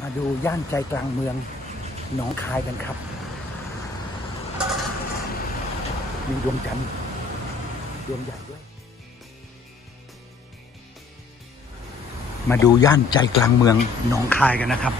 มาดูย่านใจกลางเมืองหนองคายกันครับ มีดวงจันทร์ดวงใหญ่ด้วย มาดูย่านใจกลางเมืองหนองคายกันนะครับ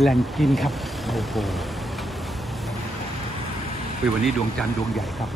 แหล่งกินครับ โอ้โหวันนี้ดวงจันทร์ดวงใหญ่ครับ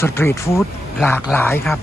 สตรีทฟู้ดหลากหลายครับ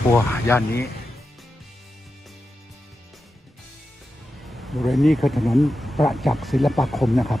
โอ้ย่านนี้บริเวณนี้คือถนนประจักษ์ศิลปาคมนะครับ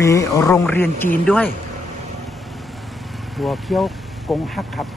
มีโรงเรียนจีนด้วยหัวเคี้ยวกงฮักครับ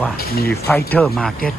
ว่ามีไฟเตอร์ market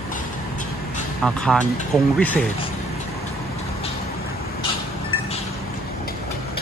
อาคารคงวิเศษ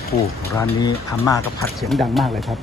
โอ้ร้านนี้อาม่าก็ผัดเสียงดังมากเลยครับ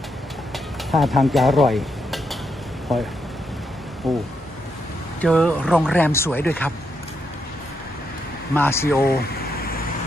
ท่าทางจะอร่อยอโอ้เจอโรงแรมสวยด้วยครับ มาซิโอ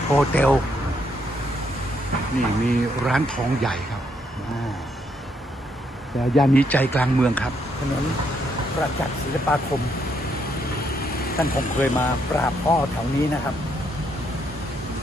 hotel นี่มีร้านทองใหญ่ครับแต่ย่านนี้ใจกลางเมืองครับถนน ประจักษ์ศิลปาคม ท่านคงเคยมาปราบพ่อแถวนี้นะครับ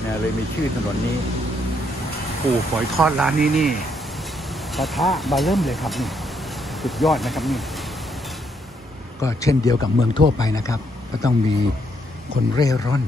เนี่ยเลยมีชื่อถนนนี้ปูฝอยทอดร้านนี้นี่กระทะบาเริ่มเลยครับนี่สุดยอดนะครับนี่ ก็เช่นเดียวกับเมืองทั่วไปนะครับ ก็ต้องมีคนเร่ร่อน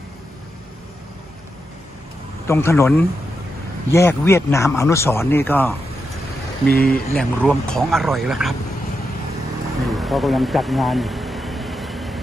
ตรงถนนแยกเวียดนามอนุสรณ์นี่ก็มีแหล่งรวมของอร่อยแล้วครับ นี่เขากำลังจัดงาน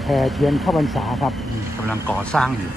แห่เทียนเข้าพรรษาครับกำลังก่อสร้างอยู่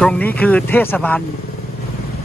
ตรงนี้คือเทศบาล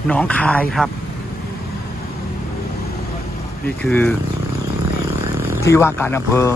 หนองคายครับ นี่คือที่ว่าการอำเภอ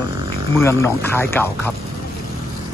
เมืองหนองคายเก่าครับ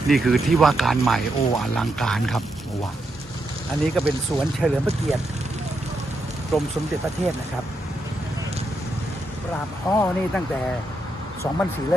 นี่คือที่ว่าการใหม่โอ้อลังการครับโอ้ว่ะอันนี้ก็เป็นสวนเฉลิมพระเกียรติกรมสมเด็จพระเทพนะครับ ราบอ้อนี่ตั้งแต่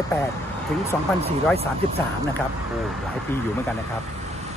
2408 ถึง 2433 นะครับโอ้หลายปีอยู่เหมือนกันนะครับ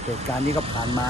เหตุการณ์นี้ก็ผ่านมา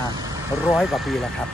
ร้อยกว่าปีแล้วครับ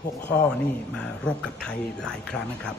พวกอ้อนี่มารบกับไทยหลายครั้งนะครับ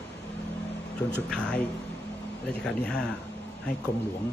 จนสุดท้ายรัชกาลที่ 5 ให้กรมหลวง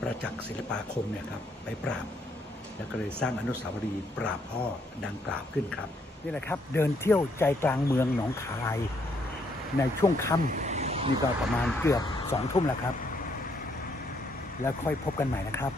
ประจักษ์ศิลปาคมเนี่ยครับไปปราบ แล้วก็เลยสร้างอนุสาวรีย์ปราบพ่อดังกล่าวขึ้นครับ นี่แหละครับ เดินเที่ยวใจกลางเมืองหนองคาย ในช่วงค่ำนี่ก็ประมาณเกือบสองทุ่มแล้วครับ แล้วค่อยพบกันใหม่นะครับ